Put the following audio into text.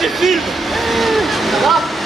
de firme.